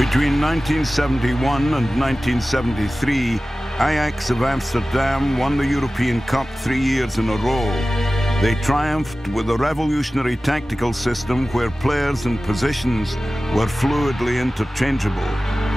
Between 1971 and 1973, Ajax of Amsterdam won the European Cup three years in a row. They triumphed with a revolutionary tactical system where players and positions were fluidly interchangeable.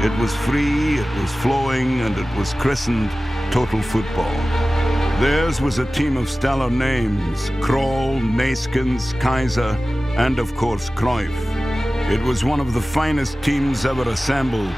It was free, it was flowing, and it was christened Total Football. Theirs was a team of stellar names, Krol, Neeskens, Keizer, and of course Cruyff. It was one of the finest teams ever assembled,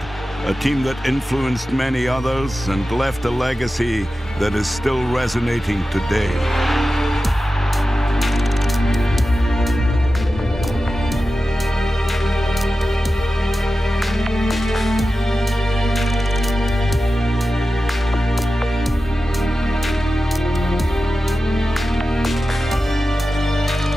a team that influenced many others and left a legacy that is still resonating today.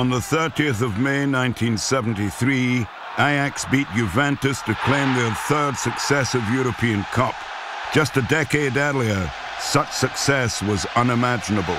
On the 30th of May 1973, Ajax beat Juventus to claim their third successive European Cup. Just a decade earlier, such success was unimaginable.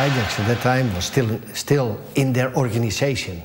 Ajax at that time was still, still in their organization,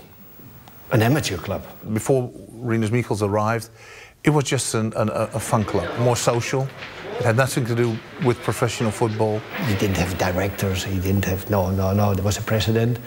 an amateur club. Before Rinus Michels arrived, it was just an, an, a fun club, more social. It had nothing to do with professional football. He didn't have directors. He didn't have no, no, no. There was a president,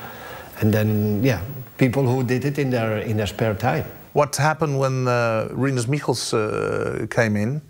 and then yeah, people who did it in their in their spare time. What happened when uh, Rinus Michels uh, came in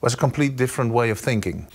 was a complete different way of thinking.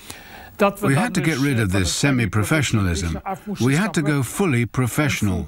We had to get rid of this semi-professionalism. We had to go fully professional.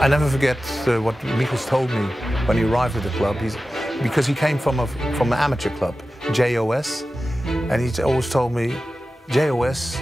I never forget uh, what Michels told me when he arrived at the club. He's, because he came from, a, from an amateur club, JOS, and he always told me JOS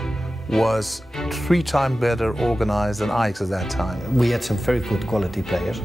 was three times better organized than Ajax at that time. We had some very good quality players,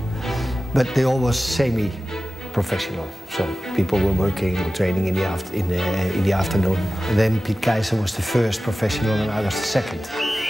but they all were semi-professional. So people were working or training in the, after, in, the, in the afternoon. And then Piet Keizer was the first professional and I was the second,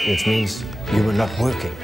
which means you were not working.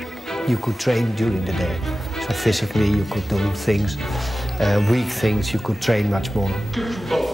You could train during the day. So physically you could do things uh, weak things, you could train much more.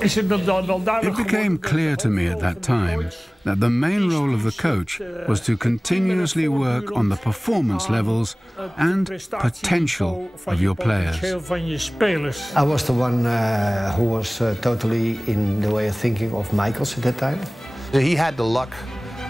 It became clear to me at that time that the main role of the coach was to continuously work on the performance levels and potential of your players. I was the one uh, who was uh, totally in the way of thinking of Michels at that time. He had the luck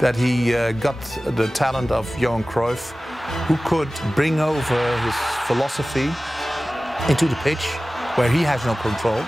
that he uh, got the talent of Johan Cruyff, who could bring over his philosophy into the pitch where he has no control.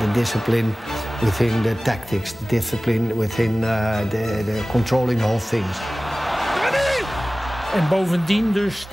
The discipline within the tactics, the discipline within uh, the, the controlling the whole things.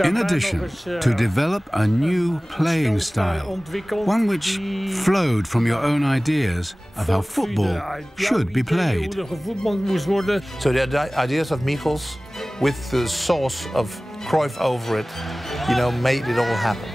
In addition, to develop a new playing style, one which flowed from your own ideas of how football should be played. So the ideas of Michels, with the sauce of Cruyff over it, you know, made it all happen.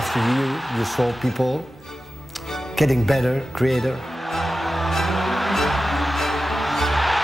after you, you saw people getting better, creator.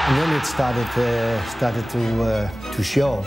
And then it started, uh, started to, uh, to show.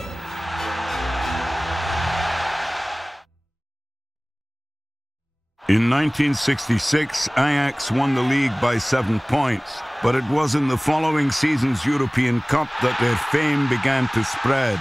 In 1966, Ajax won the league by seven points, but it was in the following season's European Cup that their fame began to spread.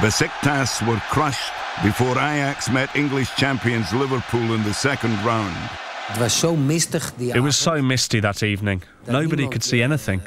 Besiktas were crushed before Ajax met English champions Liverpool in the second round. It was so misty. It was so misty that evening. Nobody could see anything.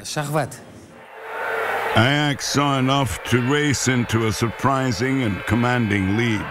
Ajax saw enough to race into a surprising and commanding lead.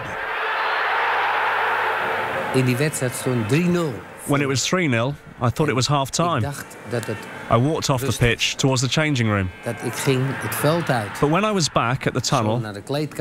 In die wedstrijd stond 3-0. When it was 3 0, I thought it was half time. I walked off the pitch towards the changing room. But when I was back at the tunnel,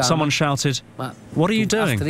someone shouted, What are you doing?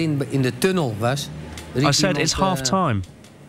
I said, It's half eh, time.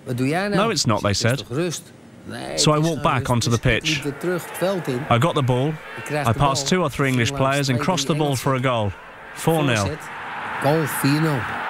No, it's not, they said. So I walked back onto the pitch. I got the ball. I passed two or three English players and crossed the ball for a goal. 4 0. Goal 4 0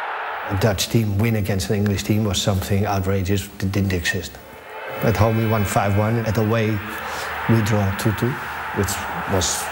a Dutch team win against an English team was something outrageous that didn't exist. At home we won 5-1, at away we draw 2-2, which was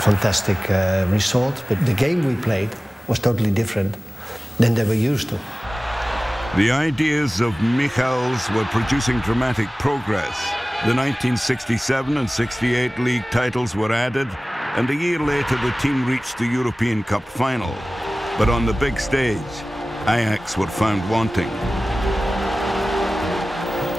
fantastic uh, result, but the game we played was totally different than they were used to. The ideas of Michels were producing dramatic progress. The 1967 and 68 league titles were added, and a year later the team reached the European Cup final. But on the big stage, Ajax were found wanting.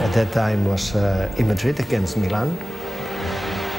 At that time was uh, in Madrid against Milan.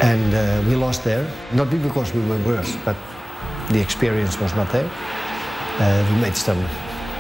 And uh, we lost there, not because we were worse, but the experience was not there. Uh, we made some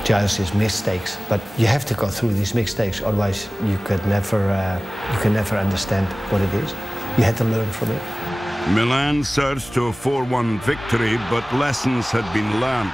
choices, mistakes, but you have to go through these mistakes, otherwise you could never, uh, you can never understand what it is. You had to learn from it. Milan surged to a 4-1 victory, but lessons had been learned.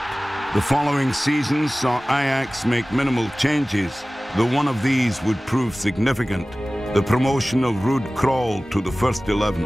The following season saw Ajax make minimal changes, though one of these would prove significant the promotion of Ruud Krol to the first 11.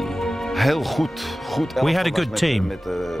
We had a good team,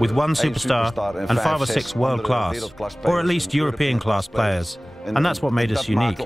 with one superstar and five or six world class, or at least European class players. And that's what made us unique.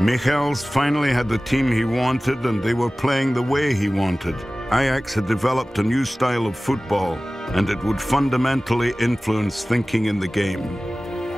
Michels finally had the team he wanted and they were playing the way he wanted. Ajax had developed a new style of football and it would fundamentally influence thinking in the game.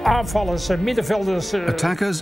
Attackers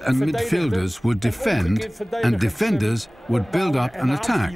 and midfielders would defend, and defenders would build up an attack.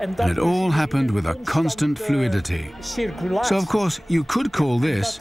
And it all happened with a constant fluidity. So, of course, you could call this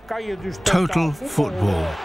total football.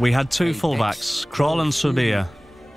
We had two fullbacks, Krol and Suurbier.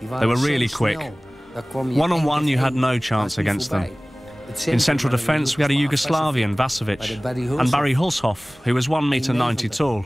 They were really quick. One on one, you had no chance against them. In central defence, we had a Yugoslavian, Vasovic, and Barry Hulshoff, who was 1 metre 90 tall.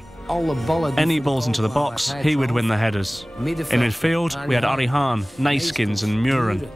Any balls into the box, he would win the headers. In midfield, we had Arie Haan, Neeskens and Mühren.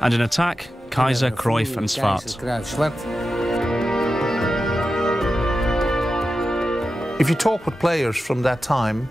And in attack, Keizer, Cruyff and Swart. If you talk with players from that time,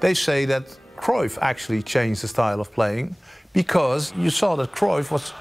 they say that Cruyff actually changed the style of playing because you saw that Cruyff was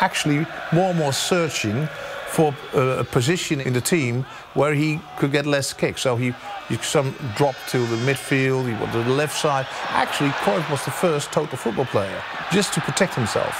actually more and more searching for uh, a position in the team where he could get less kicks. So he, he some dropped to the midfield, he went to the left side. Actually, Cruyff was the first total football player, just to protect himself.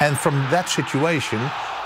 And from that situation,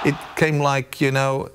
it came like, you know,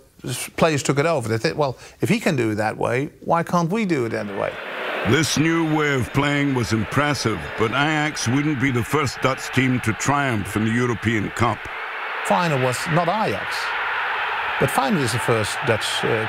players took it over. They said, well, if he can do it that way, why can't we do it that way? This new way of playing was impressive, but Ajax wouldn't be the first Dutch team to triumph in the European Cup. Final was not Ajax, but Feyenoord is the first Dutch uh,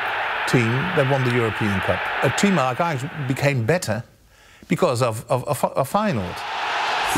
team that won the European Cup. A team like Ajax became better because of, of, of, of Feyenoord.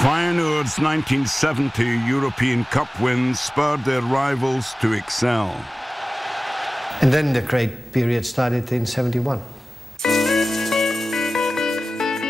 Feyenoord's 1970 European Cup wins spurred their rivals to excel. And then the great period started in 71.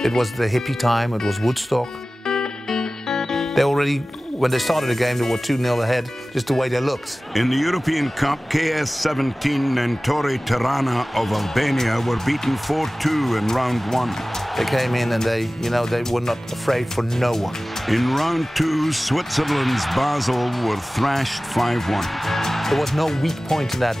It was the hippie time, it was Woodstock. They already when they started the game, they were 2-0 ahead, just the way they looked. In the European Cup, KS-17 and Torre Tirana of Albania were beaten 4-2 in round one. They came in and they, you know, they were not afraid for no one. In round two, Switzerland's Basel were thrashed 5-1. There was no weak point in that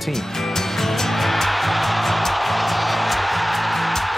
team.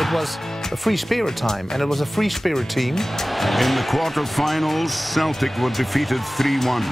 It was a free spirit time, and it was a free spirit team. In the quarter-finals, Celtic were defeated 3-1.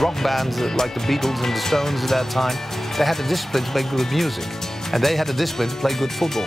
Rock bands like the Beatles and the Stones at that time, they had the discipline to make good music, and they had the discipline to play good football.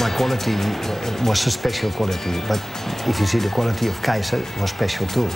My quality was a special quality, but if you see the quality of Keizer, was special too.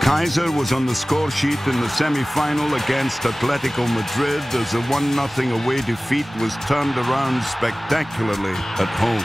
Keizer was on the score sheet in the semi-final against Atletico Madrid as a 1-0 away defeat was turned around spectacularly at home.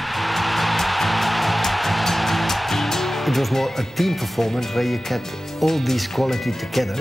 It was more a team performance where you kept all these quality together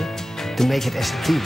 to make it as a team.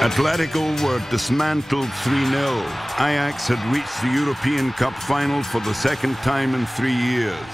Atletico were dismantled 3-0. Ajax had reached the European Cup final for the second time in three years.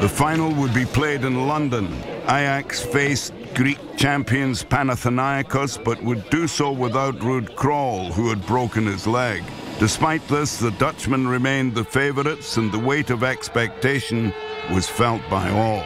The final would be played in London. Ajax faced Greek champions Panathinaikos, but would do so without Ruud Krol, who had broken his leg. Despite this, the Dutchmen remained the favourites, and the weight of expectation was felt by all.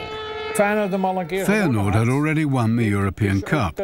Feyenoord had already won the European Cup.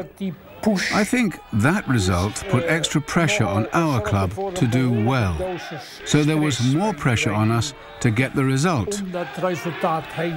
I think that result put extra pressure on our club to do well. So there was more pressure on us to get the result.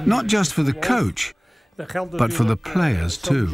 Not just for the coach, but for the players too.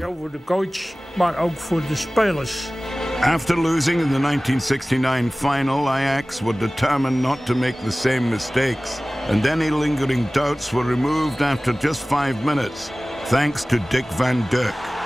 After losing in the 1969 final, Ajax were determined not to make the same mistakes, and any lingering doubts were removed after just five minutes, thanks to Dick van Dijk.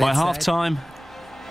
By half-time,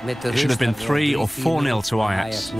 it should have been 3 or 4-0 to Ajax.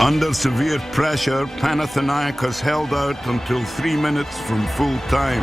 Under severe pressure, Panathinaikos held out until three minutes from full time,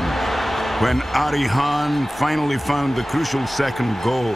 when Arie Haan finally found the crucial second goal.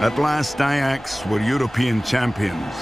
At last, Ajax were European champions.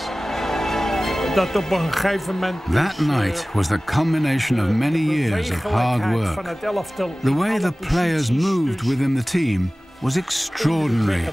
That night was the culmination of many years of hard work. The way the players moved within the team was extraordinary.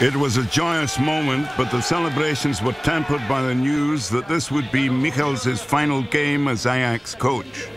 It was a joyous moment, but the celebrations were tempered by the news that this would be Michels' final game as Ajax coach.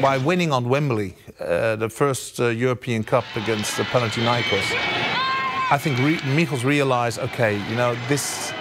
By winning on Wembley, uh, the first uh, European Cup against the Panathinaikos, I think re Michels realized, okay, you know, this,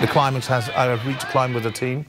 the climax has, I have reached a climb with the team.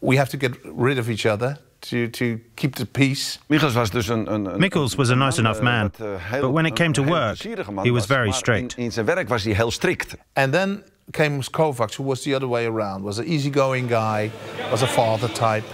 We have to get rid of each other to, to keep the peace. Michels was dus een, een, Michels was a nice enough eh, man, eh, but when it came to work, he was very strict. In, in zijn werk was hij heel strikt. And then came Kovacs, who was the other way around, was an easygoing guy, was a father type.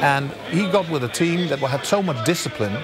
And he got with a team that had so much discipline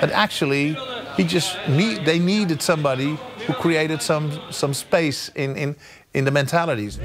that actually he just need, they needed somebody who created some, some space in, in, in the mentalities.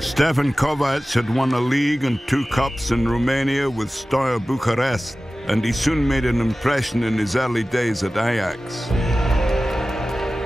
Stefan Kovacs had won a league and two cups in Romania with Steaua Bucharest, and he soon made an impression in his early days at Ajax.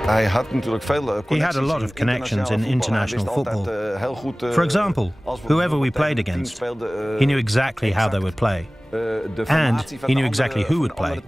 He had a lot of connections in international football. For example, whoever we played against, he knew exactly how they would play. And he knew exactly who would play.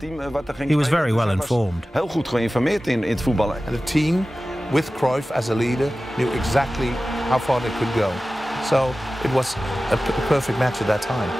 He was very well informed. And the team, with Cruyff as a leader, knew exactly how far they could go. So it was a perfect match at that time.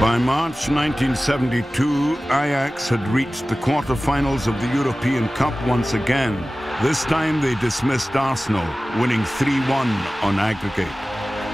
By March 1972, Ajax had reached the quarter-finals of the European Cup once again. This time they dismissed Arsenal, winning 3-1 on aggregate.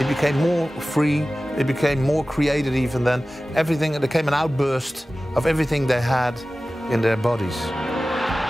It became more free, it became more creative even then. everything, it became an outburst of everything they had in their bodies.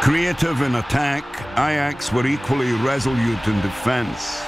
Creative in attack, Ajax were equally resolute in defence.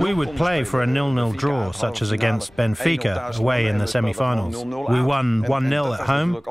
We would play for a nil-nil draw, such as against Benfica away in the semi-finals. We won 1-0 at home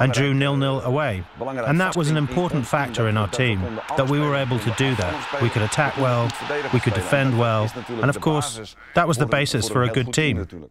and drew nil-nil away. And that was an important factor in our team, that we were able to do that. We could attack well, we could defend well, and of course, that was the basis for a good team.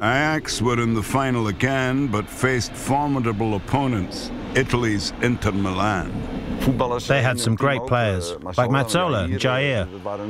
Ajax were in the final again, but faced formidable opponents, Italy's Inter Milan. They had some great players, like Mazzola and Jair.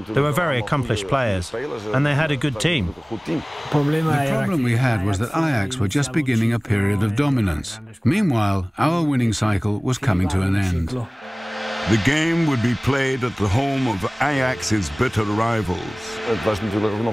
They were very accomplished players, and they had a good team. The problem we had was that Ajax were just beginning a period of dominance. Meanwhile, our winning cycle was coming to an end. The game would be played at the home of Ajax's bitter rivals.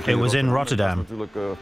It was in Rotterdam,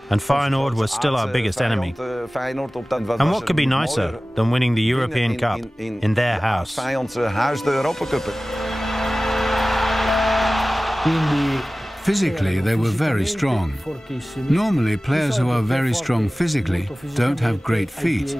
and Feyenoord was still our biggest enemy. And what could be nicer than winning the European Cup in their house? Physically, they were very strong. Normally, players who are very strong physically don't have great feet.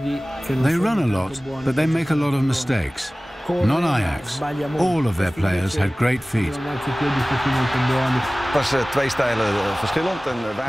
They run a lot, but they make a lot of mistakes. Not Ajax. All of their players had great feet.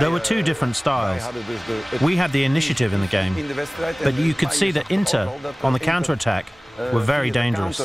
There were two different styles. We had the initiative in the game, but you could see that Inter, on the counter-attack, were very dangerous.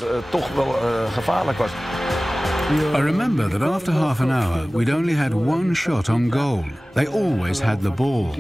I remember that after half an hour, we'd only had one shot on goal. They always had the ball.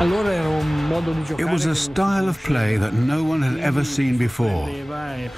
It was a style of play that no one had ever seen before.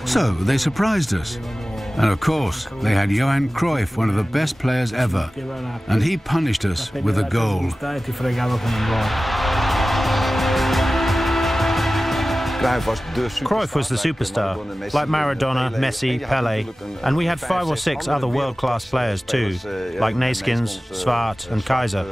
So they surprised us. And of course, they had Johan Cruyff, one of the best players ever, and he punished us with a goal. Cruyff was the superstar, like Maradona, Messi, Pele, and we had five or six other world-class players too, like Neeskens, Swart and Keizer.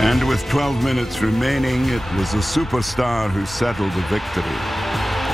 And with 12 minutes remaining, it was the superstar who settled the victory.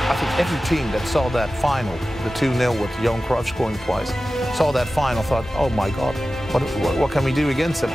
I think every team that saw that final, the 2-0 with Johan Cruyff scoring twice, saw that final, thought, oh my God, what, what, what can we do against them?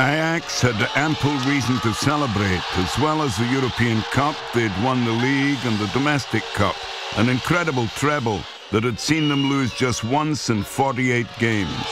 Ajax had ample reason to celebrate. As well as the European Cup, they'd won the league and the domestic cup, an incredible treble that had seen them lose just once in 48 games.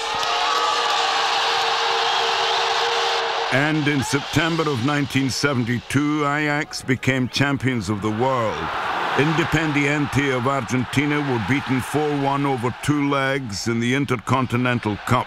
And in September of 1972, Ajax became champions of the world. Independiente of Argentina were beaten 4-1 over two legs in the Intercontinental Cup.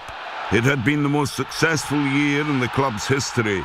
It had been the most successful year in the club's history,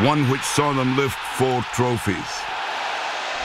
one which saw them lift four trophies.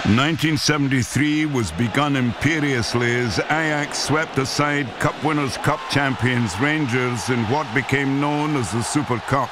1973 was begun imperiously as Ajax swept aside Cup Winners' Cup champions Rangers in what became known as the Super Cup.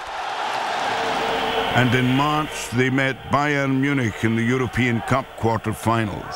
And in March, they met Bayern Munich in the European Cup quarter-finals.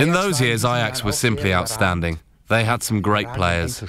In those years, Ajax was simply outstanding. They had some great players.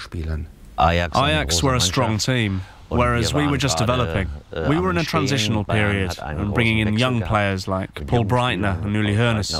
Ajax were a strong team, whereas we were just developing. Uh, we were in a transitional period and bringing in young players like Paul Breitner and Uli Hoeneß.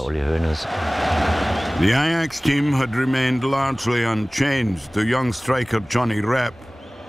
The Ajax team had remained largely unchanged. The young striker Johnny Rep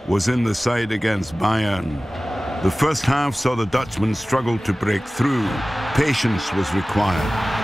was in the side against Bayern. The first half saw the Dutchman struggle to break through. Patience was required.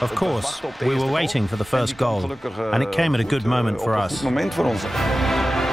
Of course, we were waiting for the first goal, and it came at a good moment for us.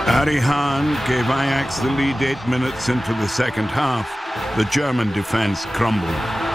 Arie Haan gave Ajax the lead eight minutes into the second half. The German defence crumbled.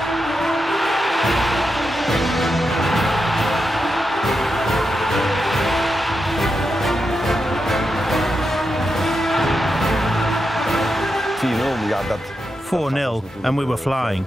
4 0, and we were flying.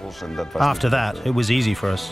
After that, it was easy for us.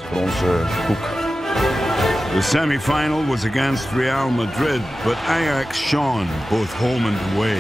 The semi final was against Real Madrid, but Ajax shone both home and away.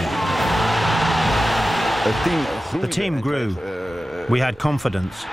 The team grew. We had confidence.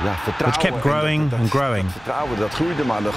It kept growing and growing.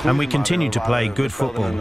And we continued to play good football.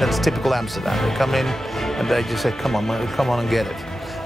That's typical Amsterdam. They come in and they just say, come on, man, come on and get it.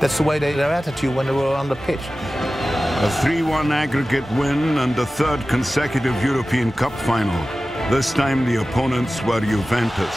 That's the way they, their attitude when they were on the pitch. A 3-1 aggregate win and a third consecutive European Cup final. This time the opponents were Juventus.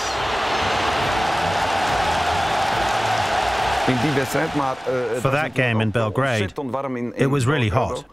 For that game in Belgrade, it was really hot.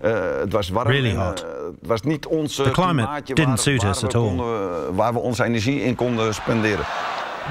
Really hot. The climate didn't suit us at all.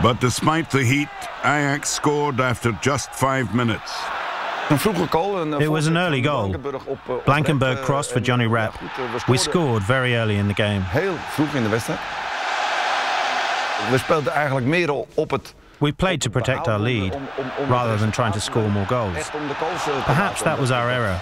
But despite the heat, Ajax scored after just five minutes. It was an early goal. Blankenburg crossed for Johnny Rep. We scored very early in the game. We played to protect our lead, rather than trying to score more goals. Perhaps that was our error,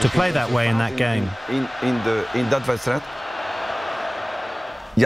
to play that way in that game.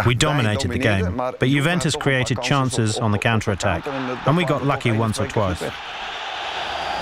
We dominated the game, but Juventus created chances on the counter-attack, and we got lucky once or twice.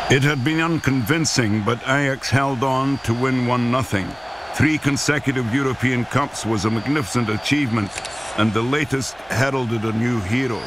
It had been unconvincing, but Ajax held on to win 1-0. Three consecutive European Cups was a magnificent achievement, and the latest heralded a new hero.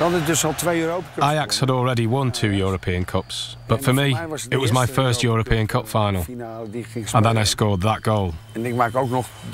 Ajax had already won two European Cups, but for me, it was my first European Cup final. And then I scored that goal.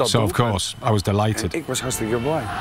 So, of course, I was delighted.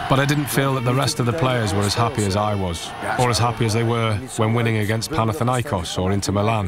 But I didn't feel that the rest of the players were as happy as I was, or as happy as they were when winning against Panathinaikos or Inter Milan.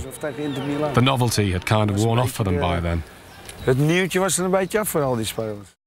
The novelty had kind of worn off for them by then. Het nieuwtje was er een beetje af voor al die spelers.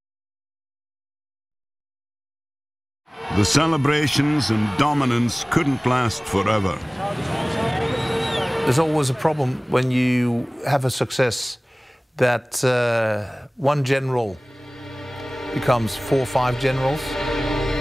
The celebrations and dominance couldn't last forever. There's always a problem when you have a success that uh, one general becomes four or five generals.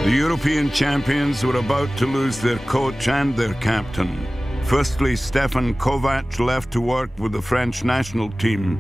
The European champions were about to lose their coach and their captain. Firstly, Stefan Kovacs left to work with the French national team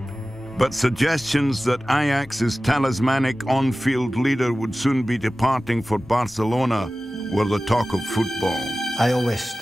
but suggestions that Ajax's talismanic on-field leader would soon be departing for Barcelona were the talk of football. I always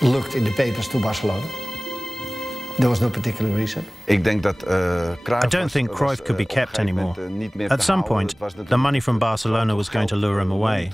looked in the papers to Barcelona. There was no particular reason. I don't think Cruyff could be kept anymore. At some point, the money from Barcelona was going to lure him away.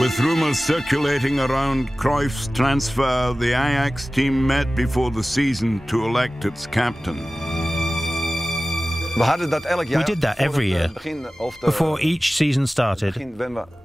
With rumours circulating around Cruyff's transfer, the Ajax team met before the season to elect its captain. We did that every year. Before each season started,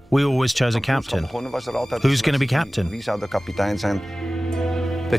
we always chose a captain. Who's going to be captain? They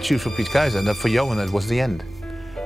choose for Piet Keizer, and for Johan it was the end.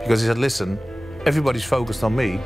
Because he said, listen, everybody's focused on me.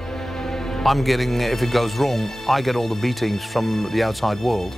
I'm getting, if it goes wrong, I get all the beatings from the outside world.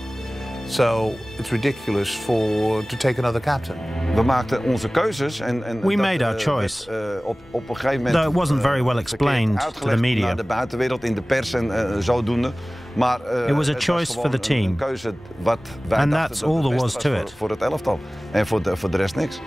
So it's ridiculous for to take another captain. We maakten onze keuzes en, en we made our choice. Uh, op, op een gegeven moment, Though it wasn't very well explained to the media. Naar de buitenwereld in de pers en zodoende. Maar uh, it was a choice for the team. Keuze wat wij and that's all there was to it. Voor het elftal en voor de, voor de rest niks.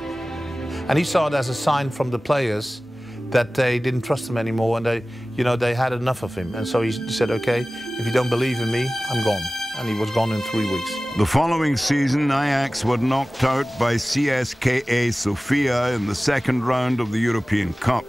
And he saw it as a sign from the players that they didn't trust him anymore and they, you know, they had enough of him. And so he said, okay, if you don't believe in me, I'm gone. And he was gone in three weeks. The following season, Ajax were knocked out by CSKA Sofia in the second round of the European Cup.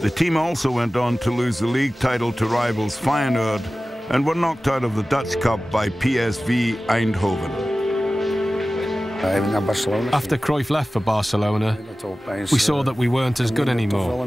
The team also went on to lose the league title to rivals Feyenoord and were knocked out of the Dutch Cup by PSV Eindhoven. After Cruyff left for Barcelona, we saw that we weren't as good anymore.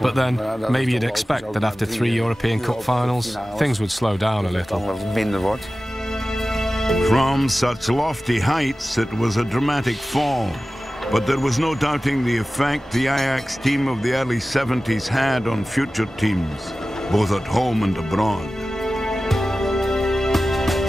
But then, maybe you'd expect that after three European Cup finals, things would slow down a little. From such lofty heights, it was a dramatic fall. But there was no doubting the effect the Ajax team of the early 70s had on future teams, both at home and abroad.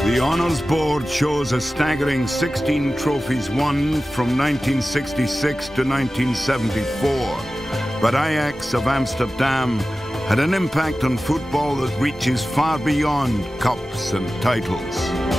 The Honours Board shows a staggering 16 trophies won from 1966 to 1974. But Ajax of Amsterdam had an impact on football that reaches far beyond cups and titles.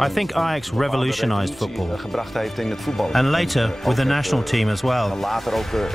I think Ajax revolutionized football. And later with the national team as well.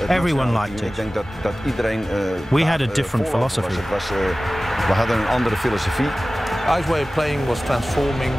Everyone liked it. We had a different philosophy. We hadden een andere filosofie. Our way of playing was transforming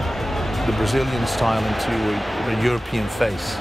the Brazilian style into a, a European face.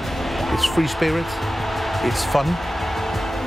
It's free spirit, it's fun,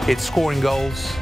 it's scoring goals,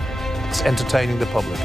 it's entertaining the public.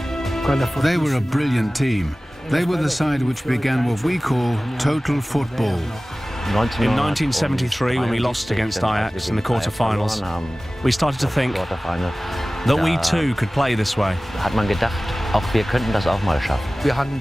They were a brilliant team. They were the side which began what we call total football. In 1973, when we lost against Ajax in the quarter-finals, we started to think that we too could play this way.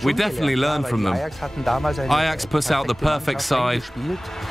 We definitely learned from them. Ajax put out the perfect side,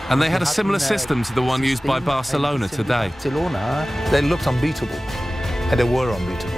and they had a similar system to the one used by Barcelona today. They looked unbeatable, and they were unbeatable.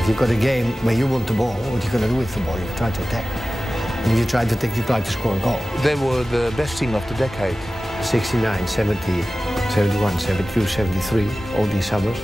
If you've got a game where you want the ball, what are you going to do with the ball? You try to attack. And if you try to take, you try to score a goal. They were the best team of the decade. 69, 70, 71, 72, 73, all these summers.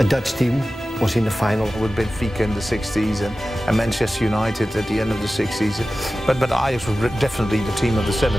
A Dutch team was in the final. With Benfica in the 60s and, and Manchester United at the end of the 60s. But, but Ajax was definitely the team of the 70s.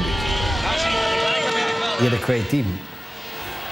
We had a great team.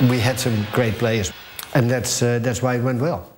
We had some great players. And that's, uh, that's why it went well.